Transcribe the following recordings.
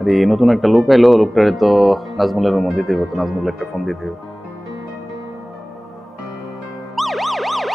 আরে নতুন একটা লোক আইলো লোকটারে তো নাজমুলের রুমে দিতে হবে তো নাজমুল একটা ফোন দিতে হবে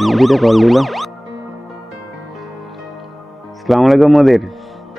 মুদিরে কল দিল। সালাম আলাইকুম মোদির।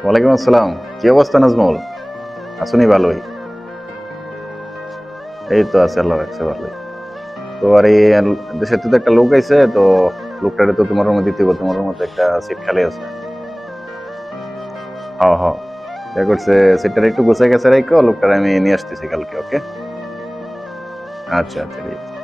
ওয়ালাইকুম আসসালাম। কি অবস্থা নাজমুল? আসুনি ভালোই। এই তো আছে আল্লাহ রাখছে ভালোই। তো আর এই দেশের তো একটা লোক আইছে তো লোকটারে তো তোমার রুমে দিতে হবে তোমার রুমে তো একটা সিট খালি আছে। হ্যাঁ হ্যাঁ। এ করছে সিটটা একটু গুছাই গেছে রাখো লোকটারে আমি নিয়ে আসতেছি কালকে ওকে? আচ্ছা আচ্ছা ঠিক আছে।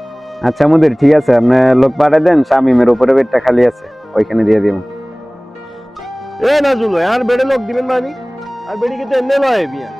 আচ্ছা মুদির ঠিক আছে আপনি লোক পাঠিয়ে দেন শামিমের উপরে বেডটা খালি আছে ওইখানে দিয়ে দিব এ নাজুল ভাই আর বেড়ে লোক দিবেন না আমি। আর বেড়ি কে এনে লয় মিয়া।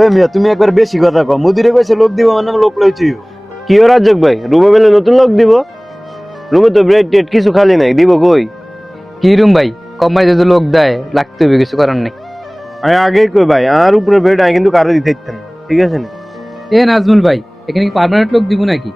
এ মিয়া তুমি একবার বেশি কথা কও। মুদিরে কইছে লোক দিব মানে লোক লইছি কি ও রাজ্জাক ভাই? রুমে বেলে নতুন লোক দিব? রুমে তো ব্রেড টেড কিছু খালি নাই দিব কই? কি রুম ভাই? কোম্পানি যদি লোক দেয় লাগতে হবে কিছু করার নেই। আমি আগেই কই ভাই আর উপরে বেড আমি কিন্তু কারও দিতে ইচ্ছা না ঠিক আছে না? এ নাজমুল ভাই এখানে কি পার্মানেন্ট লোক দিব নাকি?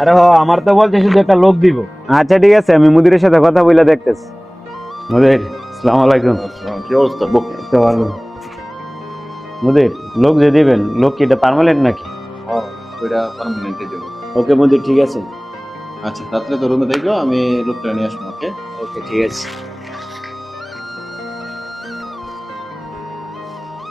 আরে হ আমার তো বলছে শুধু একটা লোক দিব। আচ্ছা ঠিক আছে আমি মুদিরের সাথে কথা বইলা দেখতেছি। মুদির আসসালামু আলাইকুম। কি অবস্থা? বক। তো ভালো। মুদির লোক যে দিবেন লোক কি এটা পার্মানেন্ট নাকি? ওইটা পারমানেন্টে দেবো। ওকে মুদির ঠিক আছে। আচ্ছা রাত্রে তো রুমে দেখো আমি লোকটা নিয়ে আসব ওকে? ওকে ঠিক আছে।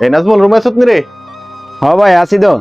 এই নাজমুল রুমে নি রে? হ ভাই আসি তো।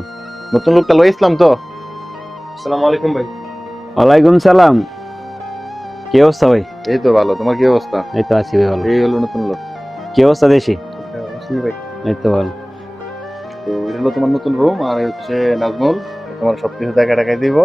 নতুন লোকটা লই ইসলাম তো। আসসালামু আলাইকুম ভাই। ওয়ালাইকুম সালাম। কি অবস্থা ভাই? এই তো ভালো তোমার কি অবস্থা? এই তো আছি ভাই ভালো। এই হলো নতুন লোক। কি অবস্থা দেশি? ভাই। এই তো ভালো। তো এটা হলো তোমার নতুন রুম আর হচ্ছে নাজমুল। তোমার সবকিছু দেখা টাকাই দিব।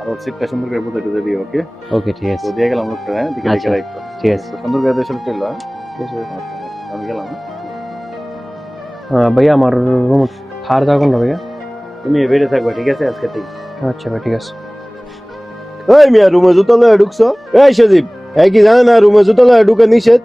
আর ওর সিটটা সুন্দর করে বুঝে টুঝে দিও ওকে ওকে ঠিক তো আছে দিয়ে গেলাম লোকটা হ্যাঁ? দিকে আচ্ছা। দিকে রাখতো ঠিক আছে। সুন্দর করে দেশে চলল হ্যাঁ? আমি গেলাম হ্যাঁ? হ্যাঁ? ভাইয়া আমার রুম থার দা কোনটা ভাইয়া। তুমি বেড়ে থাকবে ঠিক আছে? আজকে থেকে। আচ্ছা ভাই ঠিক আছে। এই মিয়া রুমে জুতা লয়ে ঢুকছো? এই সজীব এই কি জানে না রুমে জুতা লয়ে ঢুকে নিষেধ?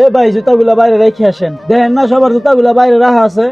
এ ভাই জুতাগুলা বাইরে রেখে আসেন। দেখেন না সবার জুতাগুলা বাইরে রাখা আছে।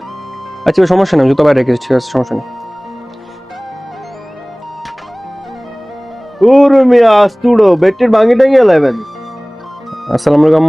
আচ্ছা সমস্যা নেই জুতা বাইরে রেখেছি ঠিক আছে সমস্যা নেই। ওরে মিয়া আস্তুড়ো বেডটির ভাঙি টাঙি এলাইবেন। আসসালামু আলাইকুম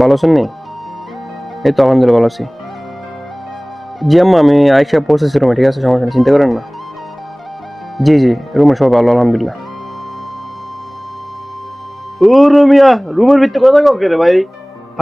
ভালো আছেন এই তো আলহামদুলিল্লাহ ভালো আছি। জি আম্মা আমি আইসা পৌঁছেছি রুমে ঠিক আছে? সমস্যা নেই চিন্তা করেন না। জি জি রুমে সব ভালো আলহামদুলিল্লাহ। ও রুমিয়া রুমের ভিতরে কথা কাউ রে ভাই?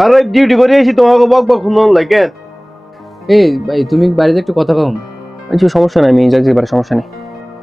আর ডিউটি করে এসি তোমাকে বক বক শুনুন লাগে এই ভাই তুমি বাড়িতে একটু কথা কম আচ্ছা সমস্যা নাই আমি যাইতে পারি সমস্যা নেই।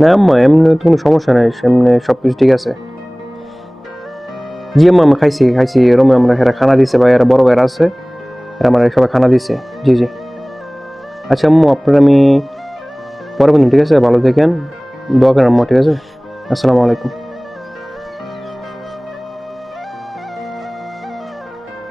না আম্মা এমনি তো কোনো সমস্যা নাই এমনি সব কিছু ঠিক আছে। জি আম্মা আমি খাইছি খাইছি রুমে আমরা এরা খানা দিছে ভাই এরা বড় ভাইরা আছে এরা আমার সবাই খানা দিছে। জি জি। আচ্ছা আম্মু আপনার আমি পরে বলুন ঠিক আছে? ভালো থাকেন। দোয়া করেন আম্মা ঠিক আছে? আসসালামু আলাইকুম।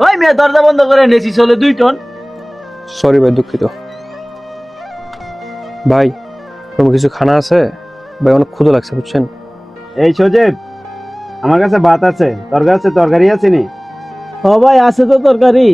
ওই মেয়ে দরজা বন্ধ করে নেছি চলে দুই টন। সরি ভাই দুঃখিত। ভাই রুমে কিছু খানা আছে? ভাই অনেক ক্ষুদো লাগছে বুঝছেন? এই সজীব আমার কাছে ভাত আছে। তোর কাছে তরকারি আছে নি? হ ভাই আছে তো তরকারি।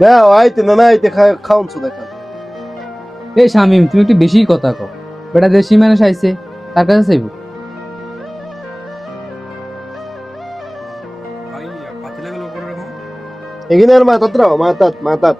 দাও আইতে না না আইতে খাউন দেখা এই শামিম তুমি একটু বেশি কথা কও। বেটা দেশি মানুষ আইছে তার কাছে চাইব। এখানে আর মাতাত মাতাত মাতাত।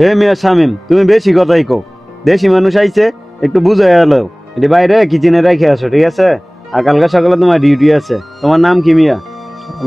হে মিয়া শামিম তুমি বেশি কথাই কও। দেশি মানুষ আইছে একটু বুঝাই এলো এটি বাইরে কিচেনে রেখে আসো ঠিক আছে? আর কালকে সকালে তোমার ডিউটি আছে। তোমার নাম কি মিয়া?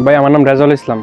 ভাই আমার নাম রাজাউল ইসলাম।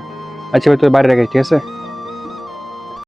আচ্ছা ভাই তুই বাইরে রেখে ঠিক আছে?